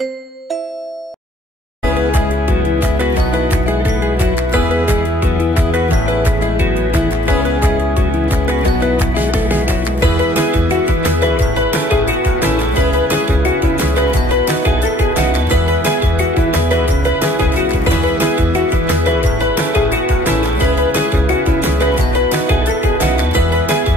you